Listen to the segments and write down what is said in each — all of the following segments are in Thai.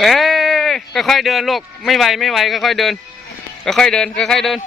เอ้ยค่อยๆเดินลูกไม่ไหวไม่ไหวค่อยๆเดิน ค่อยๆเดินค่อยๆเดิน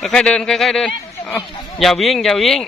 ค่อยๆเดินค่อยๆเดินอย่าวิ่งอย่าวิ่ง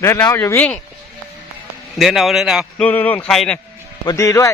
เดินเอาอย่าวิ่ง เดินเอาเดินเอานู่นนู่นใครเนี่ยวัดดีด้วย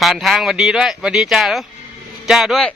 ผ่านทางวัดดีด้วยวัดดีจ้าแล้วจ้าด้วย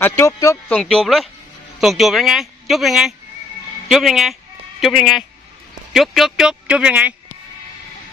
อะจุ๊บจุ๊บส่งจูบเลย ส่งจูบยังไง จุ๊บยังไง จุ๊บยังไง จุ๊บยังไง จุ๊บจุ๊บจุ๊บจุ๊บยังไง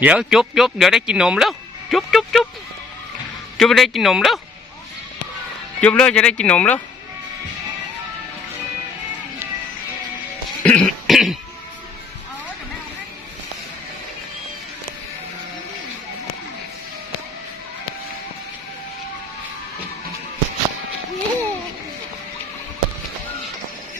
เดี๋ยวจุ๊บจุ๊บเดี๋ยวได้กินนมแล้ว จุ๊บจุ๊บจุ๊บ Chụp đây chị nụm đó. Chụp lên cho đây chị nụm đó.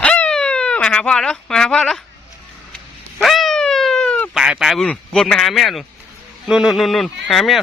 À, mà hà pha đó mà hà pha đó. าวไปไปบุญวนมาหาแม่หนูนู่นนู่นนู่นนู่นหาแม่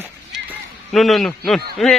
นู่นนู่นนู่นนู่นนี่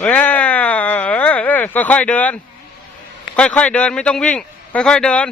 เอ้ยเอ้ยเอ้ยค่อยๆเดิน ค่อยๆเดินไม่ต้องวิ่ง ค่อยๆเดิน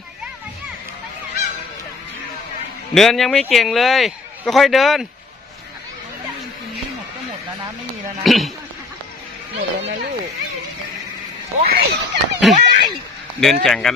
เดินยังไม่เก่งเลย ก็ค่อยๆเดินหมดก็หมดแล้วนะไม่มีแล้วนะหมดแล้วนะลูกเดินแข่งกัน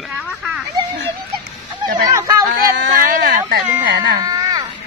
จะไปเข้าเส้นชัยเลยแตะตรงแขนอะ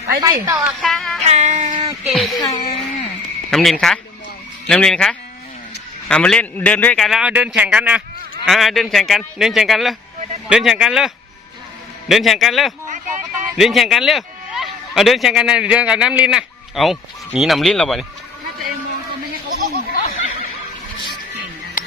ไปดิต่อค่ะค่ะเก๋ค่ะน้ำลินคะน้ำลินคะอะมาเล่นเดินด้วยกันแล้วเอาเดินแข่งกันอะอะอะเดินแข่งกันเดินแข่งกันเลยเดินแข่งกันเลยเดินแข่งกันเลยเดินแข่งกันเลยเอาเดินแข่งกันนะเดินกับน้ำลินนะเอาหนีน้ำลินเราบ่เนี่ยถ้าตัวเองมองก็ไม่ให้เขาวิ่ง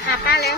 อะป้าเร็ว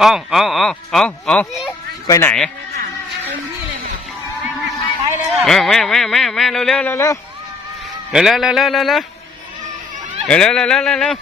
เอาเอาเอาเอาเอาไปไหนไปเลยแม่แม่แม่แม่แม่เร็วเร็วเร็วเร็วเร็วเร็วเร็วเร็วเร็วเร็วเร็วเร็วเร็วเร็วเร็ว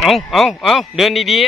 เอาเอาเอาเดินดีๆ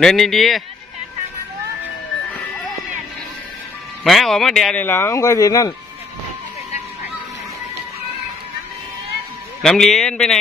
เดินดีๆมาออกมาแดดเลยแล้วก็ดีนั่น น้ำเลียนไปไหน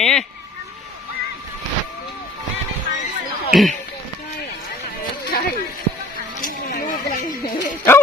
เอ้า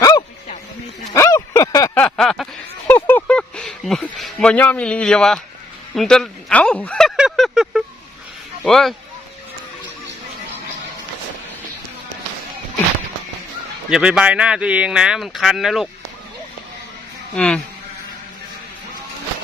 เอ้าเอ้าบ่บ่อมมีลีเดียววะมันจะเอ้าโอ้ยอย่าไปบายหน้าตัวเองนะ มันคันนะลูก อืม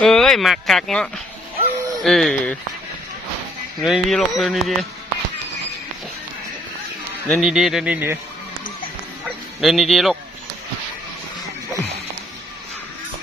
เอ้ยหมักคักเนาะเออเดินดีๆลูกเดินดีๆเดินดีๆเดินดีๆเดินดีๆลูก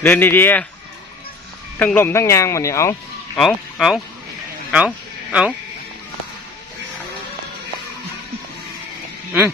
เดินดีๆทั้งลมทั้งยางหมดนี่เอาเอาเอาเอาเอาอืม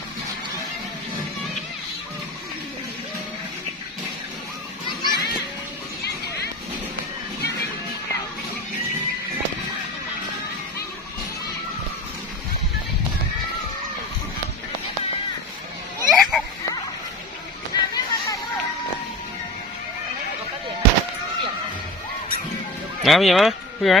มาพี่มาพี่มา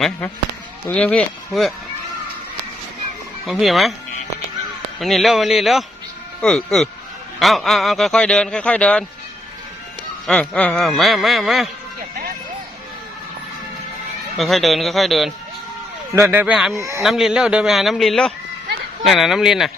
มามาดูเรื่องพี่พี่มาพี่มามันนี่เร็วมันนี่เร็วเออเออเอาเอาเอาค่อยๆเดินค่อยๆเดินเออเออเออมามามาค่อยๆเดินค่อยๆเดินเดินเดินไปหาน้ำลินเร็วเดินไปหาน้ำลินเร็วนั่นน่ะน้ำลินน่ะ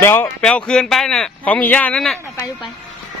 เปลวเปลวคืนไปน่ะ ของมีย่านั่นน่ะไปดูไป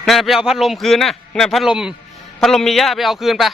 น่ะไปเอาพัดลมคืนน่ะน่ะพัดลม พัดลมมีย่าไปเอาคืนไป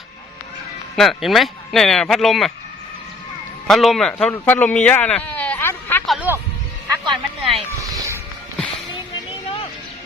น่ะเห็นไหมเนี่ยน่ะพัดลมอะ พัดลมน่ะถ้าพัดลมมีย่าน่ะเออเอาพักก่อนลูกพักก่อนมันเหนื่อย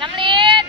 น้ำลิน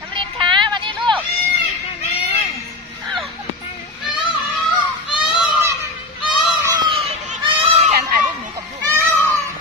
น้ำลินคะมานี่ลูกพี่แขนถ่าย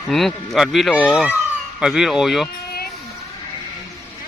อืมอัดวิดีโออัดวิดีโอ อยู่น้ำ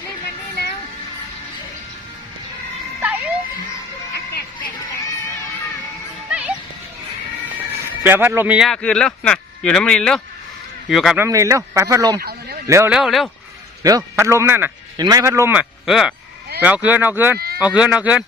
ลินมันนี่แล้วใส่อะแกะแกะแกะใส่เปียพัดลมมียาคืนแล้วน่ะ อยู่น้ำลินแล้วอยู่กับน้ำลินแล้วไปพัดลม เร็วเร็วเร็วเร็วพัดลมนั่นน่ะ เห็นไหมพัดลมอะ เออเอาคืนเอาคืนเอาคืนเอาคืน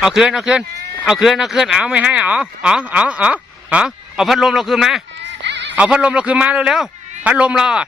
เอาคืนเอาคืนเอาคืนเอาคืนเอาไม่ให้อาเอาเอาเอาเอเอาพัดลมเราคืนมา เอาพัดลมเราคืนมาเร็วเร็วพัดลมเราอะ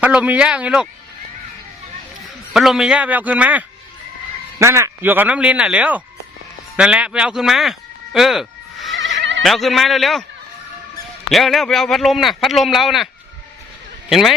พัดลมมีย่าไงลูกพัดลมมีย่าไปเอาคืนมา นั่นน่ะ อยู่กับน้ำลินน่ะเร็ว นั่นแหละไปเอาคืนมา เออไปเอาคืนมาเร็วเร็วเร็วเร็วไปเอาพัดลมน่ะ พัดลมเราน่ะ เห็นไหม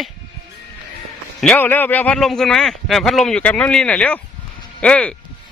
เร็วเร็วไปเอาพัดลมขึ้นมาน่ะพัดลมอยู่กับน้ำลินน่ะเร็ว เออ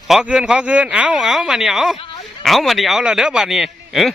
ขอคืนขอคืนเอาเอามาเนี่เอาเอามาดิเอาเราเด้อบัดนี้เออ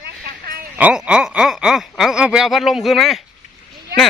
เอาเอาเอาเอาเอาเอาไปเอาพัดลมขึ้นมาน่ะ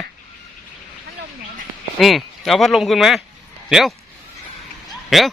พัดลมไหนน่ะ อืมเอาพัดลมขึ้นมา เดี๋ยว เดี๋ยว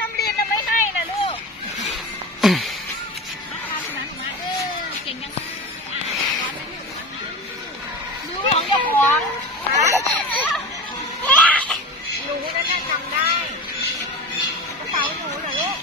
น้ำลินเราไม่ให้นะลูกเออเก่งยังดูของเจ้าของหนูนั่นน่ะจำได้กระเป๋าหนูเหรอลูก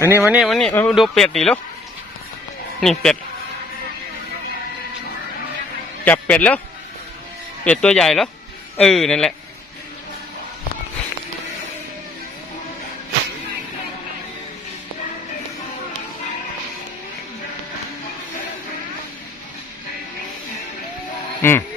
อันนี้มานี่มานี่มาดูเป็ดดิลูกนี่เป็ด จับเป็ดแล้ว เป็ดตัวใหญ่แล้ว เออ นั่นแหละ อืม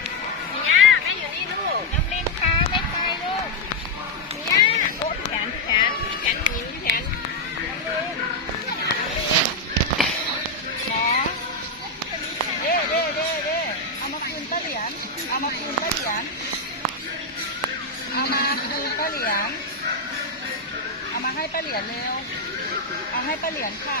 ค่ะ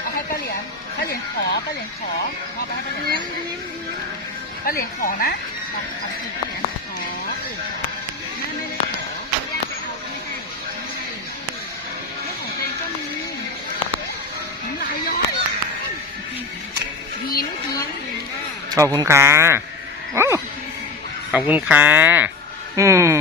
เอาให้ป้าเหรียญป้าเหรียญขอป้าเหรียญขอเอไปให้ป้าเหรียญป้าเหรียญขอนะมาเอาคืนป้าเหรียญขอป้าเหรียญขอแม่ไม่ได้ขอแยกไปเอาก็ไม่ให้ไม่ให้ไม่ของเองก็มีน้ำลายย้อยหินหินหินขอบคุณค่ะขอบคุณค่ะอืม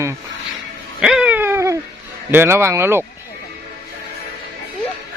เดินระวังแล้วลูก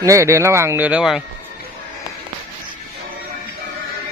เนี่ยเดินระวังเดินระวัง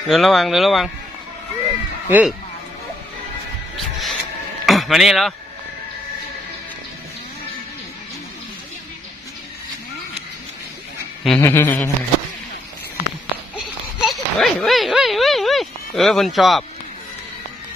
เดินระวังเดินระวังเออมานี่แล้วเฮ้ยเฮ้ยเฮ้ยเฮ้ยเฮ้ยเออมันชอบ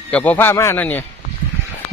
เกับพอผ้ามากนั่นเนี่ย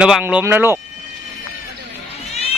ระวังล้มนะลูก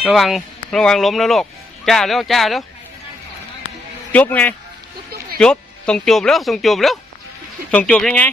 ระวัง ระวังล้มนะลูก จ้าแล้วจ้าแล้ว จุ๊บไง จุ๊บส่งจูบแล้วส่งจูบแล้วส่งจูบยังไง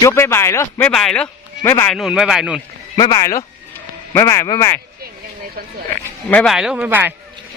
จุ๊บไม่บ่ายแล้วไม่บ่ายแล้วไม่บ่ายนุ่นไม่บ่ายนุ่นไม่บ่ายแล้วไม่บ่ายไม่บ่ายเก่งยังเลยคนสวยไม่บ่ายแล้วไม่บ่าย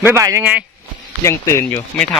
ไม่บ่ายยังไง ยังตื่นอยู่ไม่ท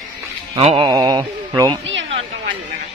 ำเอาเอาเอาเอาล้มนี่ยังนอนกลางวันอยู่นะคะ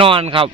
นอนครับ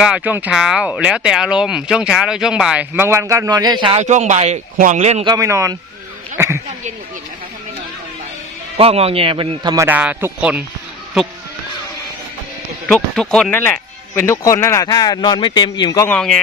ก็ช่วงเช้าแล้วแต่อารมณ์ช่วงเช้าแล้วช่วงบ่าย บางวันก็นอนแค่เช้าช่วงบ่ายห่วงเล่นก็ไม่นอนอืมแล้วตอนเย็นหงุดหงิดนะคะถ้าไม่ ก็งอแงเป็นธรรมดาทุกคนทุก ทุกทุกคนนั่นแหละ เป็นทุกคนนั่นแหละถ้านอนไม่เต็มอิ่มก็งอแง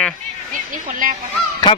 นี่นี่คนแรกปะคะครับ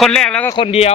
คนแรกแล้วก็คนเดียว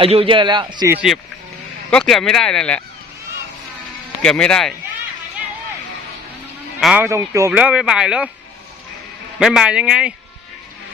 อายุเยอะแล้วสี่สิบก็เกือบไม่ได้นั่นแหละ เกือบไม่ได้ เอาส่งจูบแล้วไม่บ่ายแล้วไม่บ่ายยังไง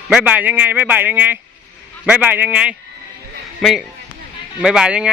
ไม่บ่ายยังไงไม่บ่ายยังไงไม่บ่ายยังไง ไม่ไม่บ่ายยังไง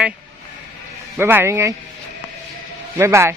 ไม่บ่ายยังไงไม่บ่าย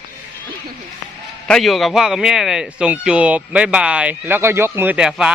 ถ้าอยู่กับพ่อกับแม่เนี่ยส่งจูบไม่บ่าย แล้วก็ยกมือแต่ฟ้า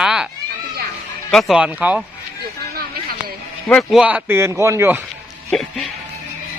ทำทุกอย่าง ก็สอนเขา อยู่ข้างนอกไม่ทำเลยไม่กลัวตื่นคนอยู่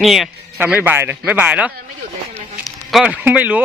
นี่ไงทำไม่บ่ายเลยไม่บ่ายแล้วเดินไม่หยุดเลยใช่ไหมคะก็ไม่รู้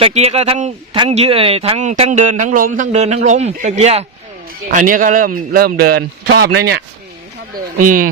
ตะเกียก็ทั้งทั้งยืดทั้งทั้งเดินทั้งล้มทั้งเดินทั้งล้มตะเกียเออเก่งอันนี้ก็เริ่มเริ่มเดินชอบนะเนี่ย อืมชอบเดิน อืม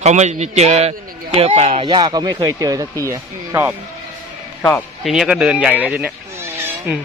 เขาไม่เจอขึ้นอย่างเดียวเจอป่าหญ้าเขาไม่เคยเจอสักทีอะอืมชอบ ชอบ ทีนี้ก็เดินใหญ่เลยทีเนี้ยโอ้อืม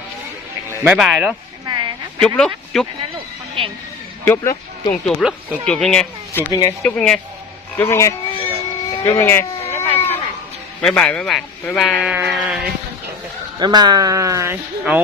บายบายแล้วบ๊ายบายนะจุ๊บลูกจุ๊บไปนะลูกคนเก่งจุ๊บลูกจุงจุบลูกจุงจุบยังไงจุบยังไงจุบยังไงจุบยังไงจุบยังไงบ๊ายบายเท่าไหร่บายบายบายบายบายบายบายบายเอา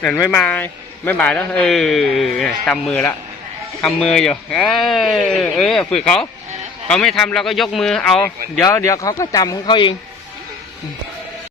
เห็นบายบายบายบายแล้วเออเนี่ยทำมือละทำมืออยู่เออเออฝึกเขา เขาไม่ทำเราก็ยกมือเอา เดี๋ยวเดี๋ยวเขาก็จำของเขาเอง